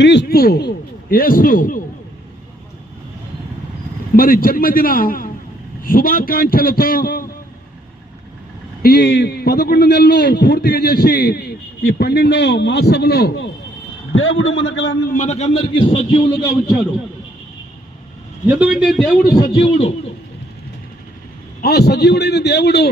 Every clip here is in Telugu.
క్రీస్తు యేసు. మరి జన్మదిన శుభాకాంక్షలతో ఈ పదకొండు నెలలు పూర్తిగా చేసి ఈ పన్నెండో మాసంలో దేవుడు మనకు మనకందరికీ సజీవులుగా ఉంచాడు. ఎందుకంటే దేవుడు సజీవుడు. ఆ సజీవుడైన దేవుడు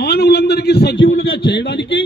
మానవులందరికీ సజీవులుగా చేయడానికి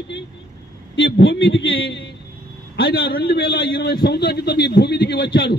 ఈ భూమి ఆయన రెండు వేల ఇరవై సంవత్సరాల క్రితం ఈ భూమి వచ్చాడు.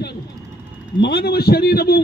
మానవ శరీరము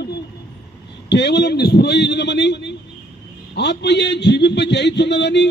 కేవలం నిష్ప్రయోజనమని ఆత్మయే జీవింపజేయుతున్నదని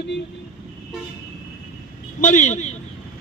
మరి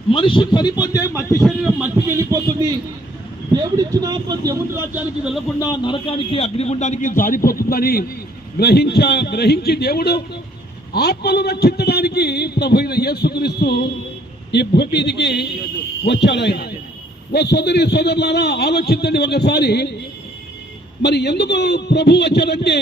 మనిషి చనిపోతే మట్టి శరీరం మట్టికి వెళ్ళిపోతుంది. దేవుడిచ్చిన ఆత్మ దేవుడి రాజ్యానికి వెళ్ళకుండా నరకానికి అగ్నిగుండానికి జారిపోతుందని గ్రహించ గ్రహించి దేవుడు ఆత్మలు రక్షించడానికి ప్రభు యేసుక్రీస్తు ఈ భూమి మీదకి వచ్చాడు ఆయన. ఓ సోదరి సోదరులారా ఆలోచించండి ఒకసారి. మరి ఎందుకు ప్రభు వచ్చాడంటే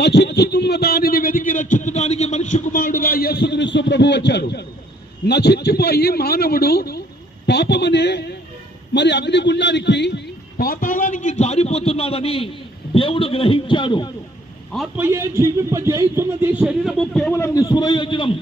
నశించుతున్న దానిని వెతికి రక్షించడానికి మనిషి కుమారుడుగా యేసుక్రీస్తు ప్రభు వచ్చాడు. నశించిపోయి మానవుడు పాపమనే మరి అగ్నిగుండానికి పాతాళానికి జారిపోతున్నాడని దేవుడు గ్రహించాడు. ఆత్మయే జీవింపజేయుతున్నది శరీరము కేవలం నిస్ప్రయోజనం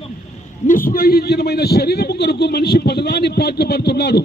నిస్ప్రయోజనమైన శరీరము కొరకు మనిషి పడరాని పాటలు పడుతున్నాడు.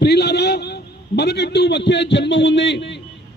ప్రియులారా మనకంటూ ఒకే జన్మ ఉంది.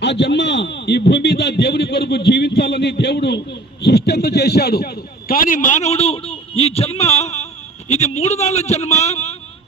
ఆ జన్మ ఈ భూమి మీద దేవుని కొరకు జీవించాలని దేవుడు సృష్టింత చేశాడు. కానీ మానవుడు ఈ జన్మ ఇది మూడు నాళ్ళ జన్మ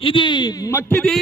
ఇది మట్టిది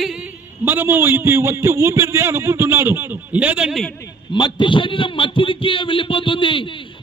మనము ఇది వట్టి ఊపిరిది అనుకుంటున్నాడు. లేదండి మట్టి శరీరం మట్టిదికి వెళ్ళిపోతుంది.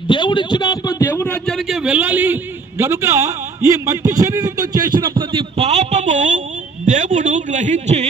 దేవుడిచ్చిన ఆత్మ దేవుడి రాజ్యానికే వెళ్ళాలి. గనుక ఈ మట్టి శరీరంతో చేసిన ప్రతి పాపము దేవుడు గ్రహించి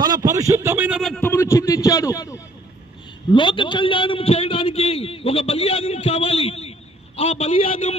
తన పరిశుద్ధమైన రక్తమును చిందించాడు. లోక కళ్యాణం చేయడానికి ఒక బలియాగం కావాలి. ఆ బలియాగం